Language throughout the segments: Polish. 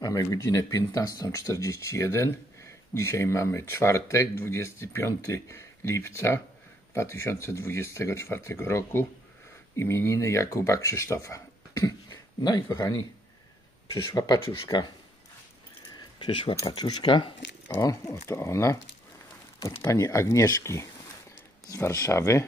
Mamy godzinę 15.41. Dzisiaj mamy czwartek, 25 lipca 2024 roku. Imieniny Jakuba Krzysztofa. No i kochani, przyszła paczuszka. Przyszła paczuszka. O, oto ona. Od pani Agnieszki z Warszawy.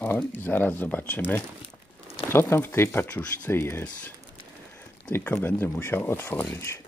O, i zaraz zobaczymy, co tam w tej paczuszce jest. Tylko będę musiał otworzyć.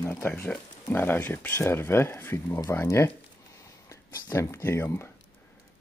No także na razie przerwę filmowanie. Wstępnie ją,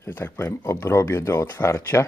że tak powiem, obrobię do otwarcia.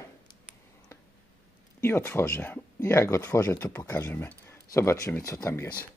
I otworzę. Jak otworzę, to pokażemy. Zobaczymy, co tam jest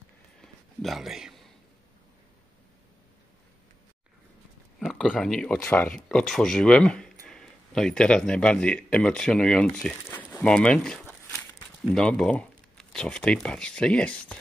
dalej. No, kochani, otworzyłem. No i teraz najbardziej emocjonujący moment. No bo co w tej paczce jest?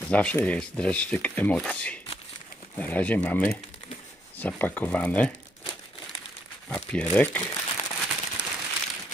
Zawsze jest dreszczyk emocji. Na razie mamy zapakowane papierek.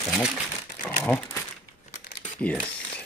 Tak, o, jest.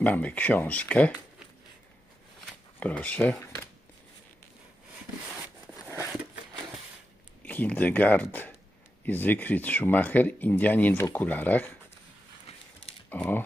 Mamy książkę. Proszę. Hildegard i Zygfried Schumacher, Indianin w okularach. O,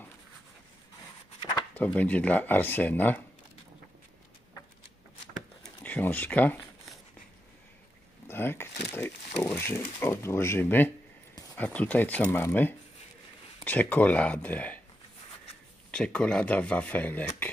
to będzie dla Arsena. Książka. Tak, tutaj odłożymy. A tutaj co mamy? Czekoladę. Czekolada wafelek.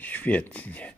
Świetnie.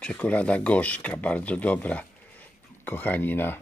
Czekolada gorzka, bardzo dobra. Kochani, na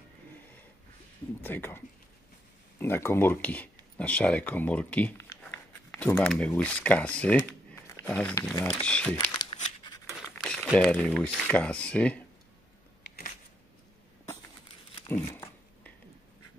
tego, na komórki, na szare komórki. Tu mamy łyskasy. Raz, dwa, trzy, cztery łyskasy.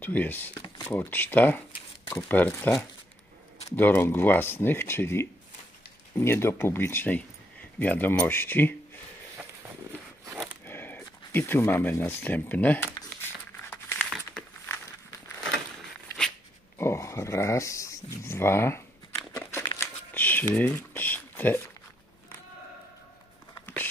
Tu jest poczta, koperta do rąk własnych, czyli nie do publicznej wiadomości. I tu mamy następne. O, raz, dwa, trzy, cztery,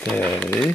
cztery,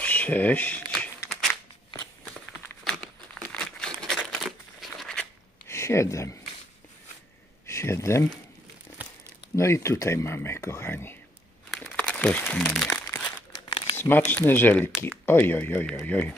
sześć, siedem, siedem. No i tutaj mamy, kochani. Coś tu mamy. Smaczne żelki. Oj, oj, oj, oj, oj.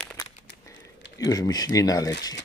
Już mi ślina leci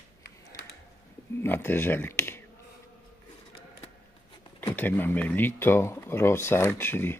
na te żelki. Tutaj mamy Lito Rosal, czyli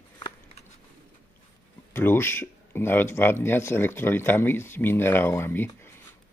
plusz nawadnia z elektrolitami i z minerałami.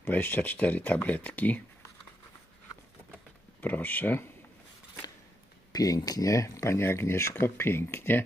24 tabletki. Proszę. Pięknie. Pani Agnieszko, pięknie.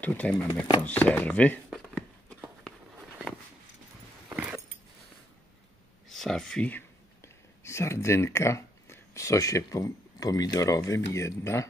Tutaj mamy konserwy. Safi. Sardynka w sosie pomidorowym. Jedna.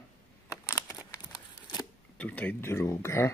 Tutaj druga.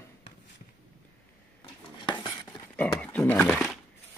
O, tu mamy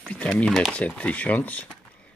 witaminę C1000.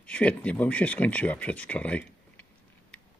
Świetnie, bo mi się skończyła przedwczoraj.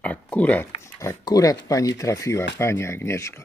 Akurat, akurat pani trafiła, pani Agnieszko.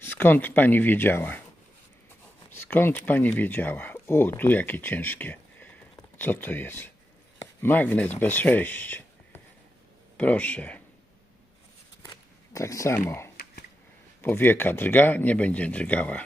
Skąd pani wiedziała? Skąd pani wiedziała? O, tu jakie ciężkie. Co to jest? Magnes B6. Proszę. Tak samo. Powieka drga, nie będzie drgała.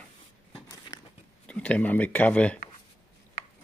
Tutaj mamy kawę.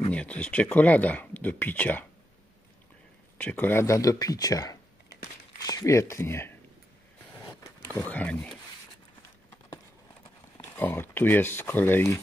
Nie, to jest czekolada do picia. Czekolada do picia. Świetnie. Kochani. O, tu jest z kolei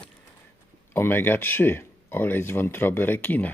omega-3, olej z wątroby rekina.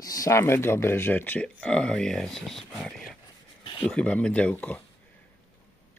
Same dobre rzeczy. O Jezus Maria. Tu chyba mydełko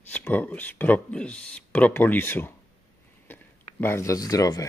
z, pro, z, pro, z propolisu. Bardzo zdrowe.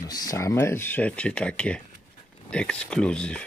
No same rzeczy takie ekskluzyw.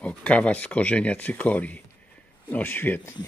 O, kawa z korzenia cykorii. No świetnie.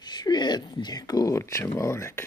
Świetnie, kurczę, molek.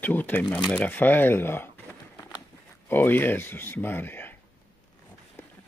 Tutaj mamy Rafaela. O Jezus Maria.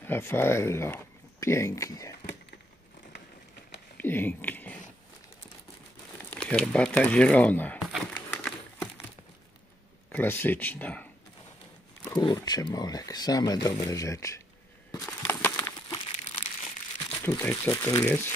Raffaello. Pięknie. Pięknie. Herbata zielona. Klasyczna. Kurczę, molek. Same dobre rzeczy. Tutaj co to jest?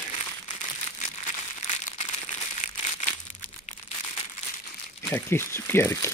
Jakieś cukierki.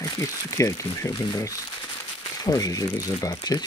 Jakieś cukierki musiałbym roztworzyć, żeby zobaczyć.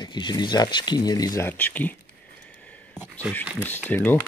Jakieś lizaczki, nie lizaczki. Coś w tym stylu.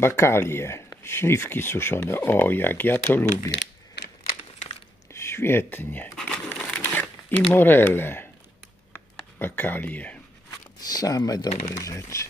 Bakalie. Śliwki suszone. O, jak ja to lubię. Świetnie. I morele. Bakalie. Same dobre rzeczy.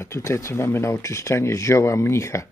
A tutaj co mamy na oczyszczanie? Zioła mnicha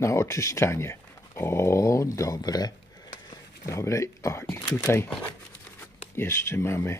na oczyszczanie. O, dobre. Dobre. O, i tutaj jeszcze mamy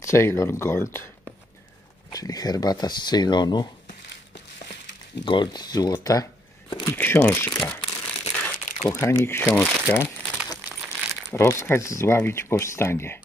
Ceylon Gold, czyli herbata z Ceylonu. Gold złota i książka. Kochani, książka. Rozkaz zławić powstanie.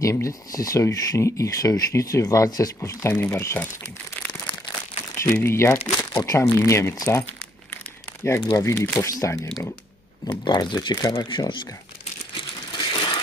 Niemcy sojuszni, ich sojusznicy w walce z powstaniem warszawskim. Czyli jak oczami Niemca, jak dławili powstanie. No, no bardzo ciekawa książka.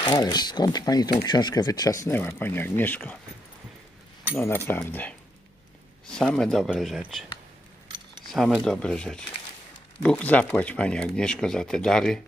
Ależ skąd pani tą książkę wytrzasnęła, pani Agnieszko? No naprawdę. Same dobre rzeczy. Same dobre rzeczy. Bóg zapłać pani Agnieszko za te dary,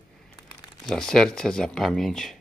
za serce, za pamięć,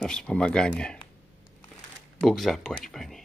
za wspomaganie. Bóg zapłać pani.